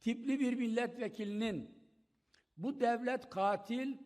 tipli bir milletvekilinin bu devlet katil,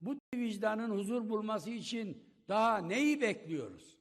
bu vicdanın huzur bulması için daha neyi bekliyoruz?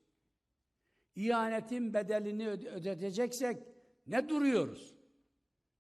İhanetin bedelini öde- ödeteceksek ne duruyoruz?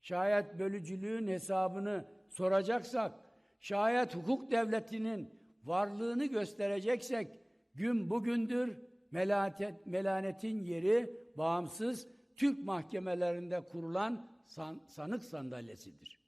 Şayet bölücülüğün hesabını soracaksak, şayet hukuk devletinin varlığını göstereceksek, gün bugündür melanet, melanetin yeri bağımsız Türk mahkemelerinde kurulan san- sanık sandalyesidir.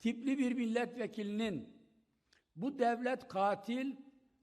Tipli bir milletvekilinin bu devlet katil,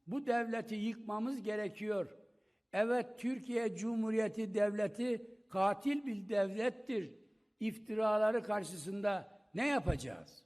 bu devleti yıkmamız gerekiyor. Evet Türkiye Cumhuriyeti Devleti katil bir devlettir. İftiraları karşısında ne yapacağız?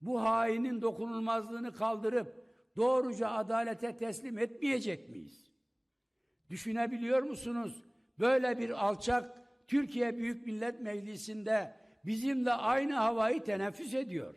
Bu hainin dokunulmazlığını kaldırıp doğruca adalete teslim etmeyecek miyiz? Düşünebiliyor musunuz? Böyle bir alçak Türkiye Büyük Millet Meclisi'nde bizimle aynı havayı teneffüs ediyor.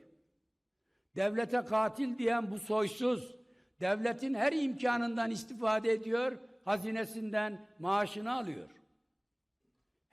Devlete katil diyen bu soysuz, devletin her imkanından istifade ediyor, hazinesinden maaşını alıyor.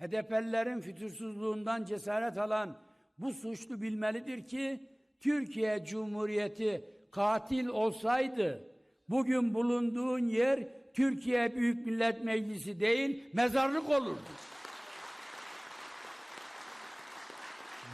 HDP'lilerin fütursuzluğundan cesaret alan bu suçlu bilmelidir ki Türkiye Cumhuriyeti katil olsaydı bugün bulunduğun yer Türkiye Büyük Millet Meclisi değil mezarlık olurdu.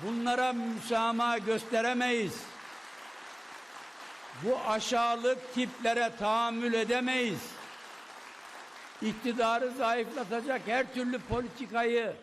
Bunlara müsamaha gösteremeyiz. Bu aşağılık tiplere tahammül edemeyiz. İktidarı zayıflatacak her türlü politikayı,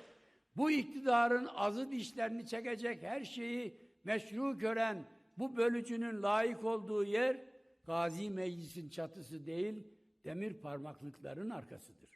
bu iktidarın azı dişlerini çekecek her şeyi meşru gören bu bölücünün layık olduğu yer Gazi Meclis'in çatısı değil, demir parmaklıkların arkasıdır.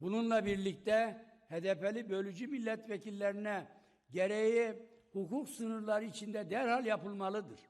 Bununla birlikte HDP'li bölücü milletvekillerine gereği hukuk sınırları içinde derhal yapılmalıdır.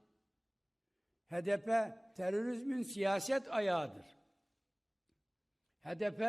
HDP terörizmin siyaset ayağıdır. HDP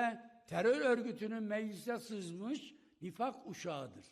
terör örgütünün meclise sızmış nifak uşağıdır.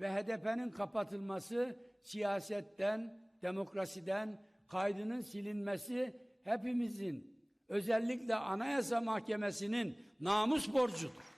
Ve HDP'nin kapatılması siyasetten, demokrasiden kaydının silinmesi hepimizin özellikle Anayasa Mahkemesi'nin namus borcudur.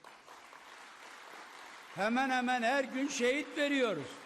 Hemen hemen her gün şehit veriyoruz.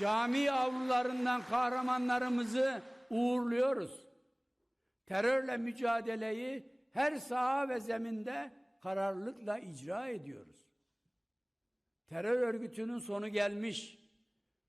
Cami avlularından kahramanlarımızı uğurluyoruz. Terörle mücadeleyi her saha ve zeminde kararlılıkla icra ediyoruz. Terör örgütünün sonu gelmiş.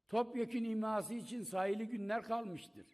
Topyekün iması için sayılı günler kalmıştır.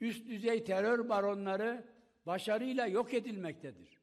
Üst düzey terör baronları başarıyla yok edilmektedir.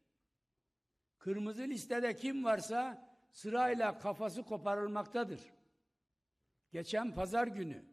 Kırmızı listede kim varsa sırayla kafası koparılmaktadır. Geçen pazar günü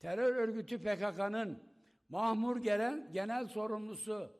terör örgütü PKK'nın Mahmur Genel, genel sorumlusu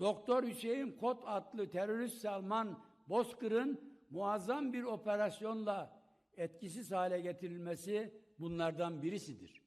Doktor Hüseyin Kot adlı terörist Salman Bozkır'ın muazzam bir operasyonla etkisiz hale getirilmesi bunlardan birisidir.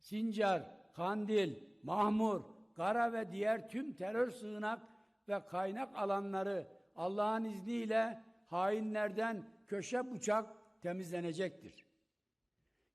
Sincar, Kandil, Mahmur, Gara ve diğer tüm terör sığınak ve kaynak alanları Allah'ın izniyle hainlerden köşe bıçak temizlenecektir.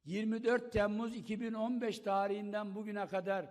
24 Temmuz 2015 tarihinden bugüne kadar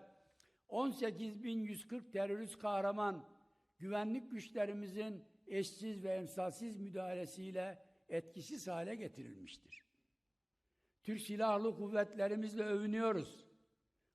18.140 terörist kahraman güvenlik güçlerimizin eşsiz ve emsalsiz müdahalesiyle etkisiz hale getirilmiştir. Türk Silahlı Kuvvetlerimizle övünüyoruz.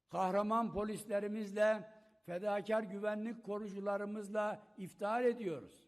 Kahraman polislerimizle, fedakar güvenlik korucularımızla iftihar ediyoruz.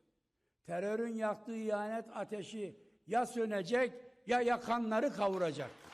Terörün yaktığı ihanet ateşi ya sönecek ya yakanları kavuracaktır.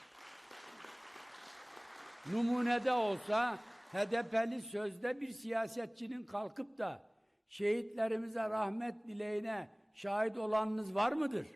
Numunede olsa HDP'li sözde bir siyasetçinin kalkıp da şehitlerimize rahmet dileğine şahit olanınız var mıdır?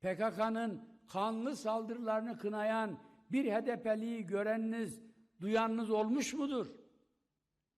PKK'nın kanlı saldırılarını kınayan bir HDP'liyi göreniniz, duyanınız olmuş mudur?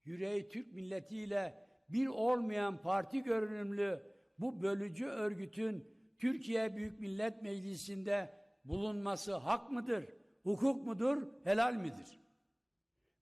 Yüreği Türk milletiyle bir olmayan parti görünümlü bu bölücü örgütün Türkiye Büyük Millet Meclisi'nde bulunması hak mıdır? Hukuk mudur? Helal midir?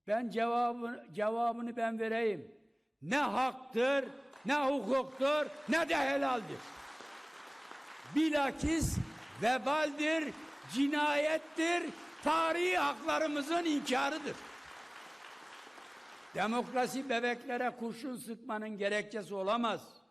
Ben cevabı, cevabını ben vereyim. Ne haktır, ne hukuktur, ne de helaldir. Bilakis vebaldir, cinayettir, tarihi haklarımızın inkarıdır. Demokrasi bebeklere kurşun sıkmanın gerekçesi olamaz.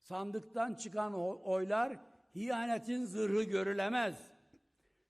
Sandıktan çıkan oylar hiyanetin zırhı görülemez.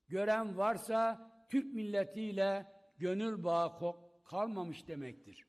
gören varsa Türk milletiyle gönül bağı kalmamış demektir.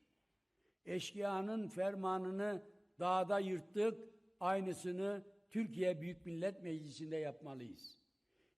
Eşkıyanın fermanını dağda yırttık, aynısını Türkiye Büyük Millet Meclisi'nde yapmalıyız.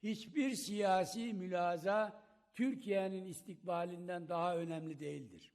Hiçbir siyasi mülaza Türkiye'nin istikbalinden daha önemli değildir.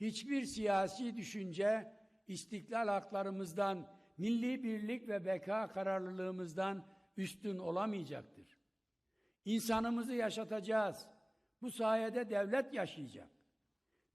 Hiçbir siyasi düşünce istiklal haklarımızdan, milli birlik ve beka kararlılığımızdan üstün olamayacaktır. İnsanımızı yaşatacağız. Bu sayede devlet yaşayacak.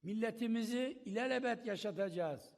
Milletimizi ilelebet yaşatacağız.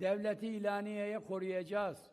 Devleti ilaniyeye koruyacağız.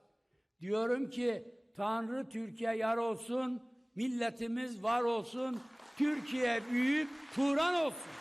Diyorum ki Tanrı Türkiye yar olsun, milletimiz var olsun, Türkiye büyük Turan olsun.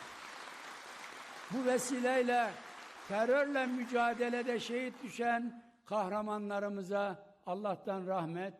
Bu vesileyle terörle mücadelede şehit düşen kahramanlarımıza Allah'tan rahmet,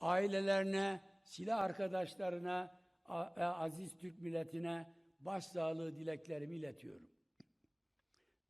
ailelerine, silah arkadaşlarına ve aziz Türk milletine başsağlığı dileklerimi iletiyorum.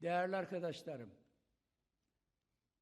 Değerli arkadaşlarım,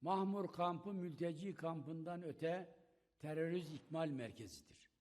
Mahmur kampı mülteci kampından öte terörist ikmal merkezidir.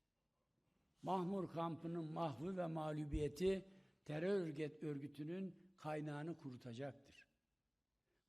Mahmur kampının mahvı ve mağlubiyeti terör örgüt- örgütünün kaynağını kurutacaktır.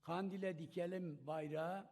Kandil'e dikelim bayrağı,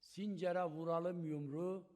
Sincar'a vuralım yumruğu,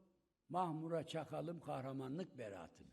Mahmur'a çakalım kahramanlık beratını.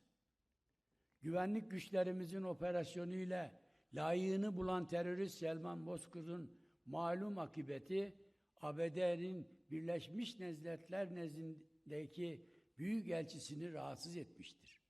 Güvenlik güçlerimizin operasyonuyla layığını bulan terörist Selman Bozkır'ın malum akıbeti ABD'nin Birleşmiş Milletler nezdindeki büyük elçisini rahatsız etmiştir.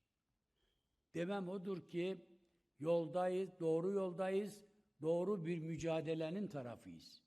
Demem odur ki yoldayız, doğru yoldayız, doğru bir mücadelenin tarafıyız.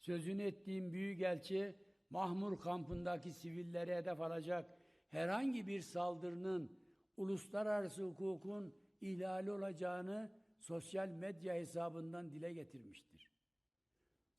Sözünü ettiğim büyükelçi Mahmur kampındaki sivilleri hedef alacak herhangi bir saldırının uluslararası hukukun ihlali olacağını sosyal medya hesabından dile getirmiştir.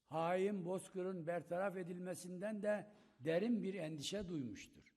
Hain Bozkır'ın bertaraf edilmesinden de derin bir endişe duymuştur.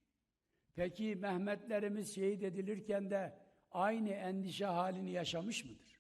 Peki Mehmetlerimiz şehit edilirken de aynı endişe halini yaşamış mıdır?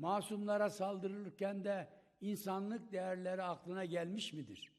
Masumlara saldırılırken de insanlık değerleri aklına gelmiş midir?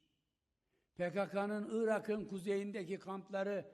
PKK'nın Irak'ın kuzeyindeki kampları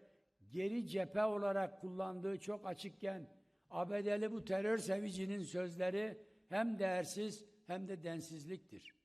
geri cephe olarak kullandığı çok açıkken ABD'li bu terör sevicinin sözleri hem değersiz hem de densizliktir.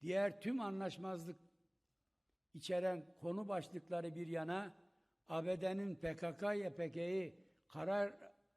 Diğer tüm anlaşmazlık içeren konu başlıkları bir yana ABD'nin PKK-YPG'yi karar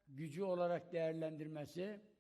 gücü olarak değerlendirmesi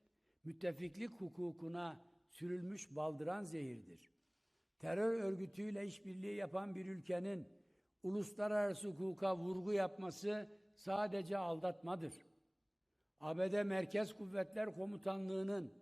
müttefiklik hukukuna sürülmüş baldıran zehirdir. Terör örgütüyle işbirliği yapan bir ülkenin uluslararası hukuka vurgu yapması sadece aldatmadır. ABD Merkez Kuvvetler Komutanlığı'nın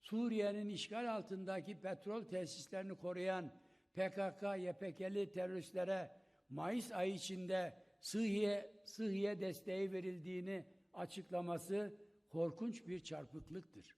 Suriye'nin işgal altındaki petrol tesislerini koruyan PKK, YPG'li teröristlere Mayıs ayı içinde sıhhiye, sıhhiye desteği verildiğini açıklaması korkunç bir çarpıklıktır.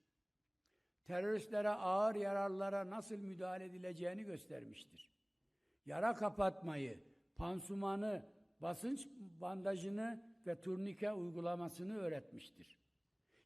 Teröristlere ağır yararlara nasıl müdahale edileceğini göstermiştir. Yara kapatmayı, pansumanı, basınç bandajını ve turnike uygulamasını öğretmiştir.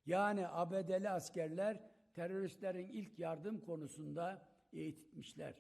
Yani ABD'li askerler teröristlerin ilk yardım konusunda eğitilmişler.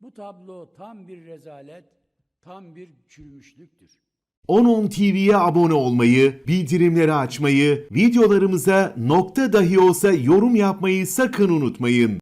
Bu tablo tam bir rezalet, tam bir çürümüşlüktür. 10.10 TV'ye abone olmayı, bildirimleri açmayı, videolarımıza nokta dahi olsa yorum yapmayı sakın unutmayın.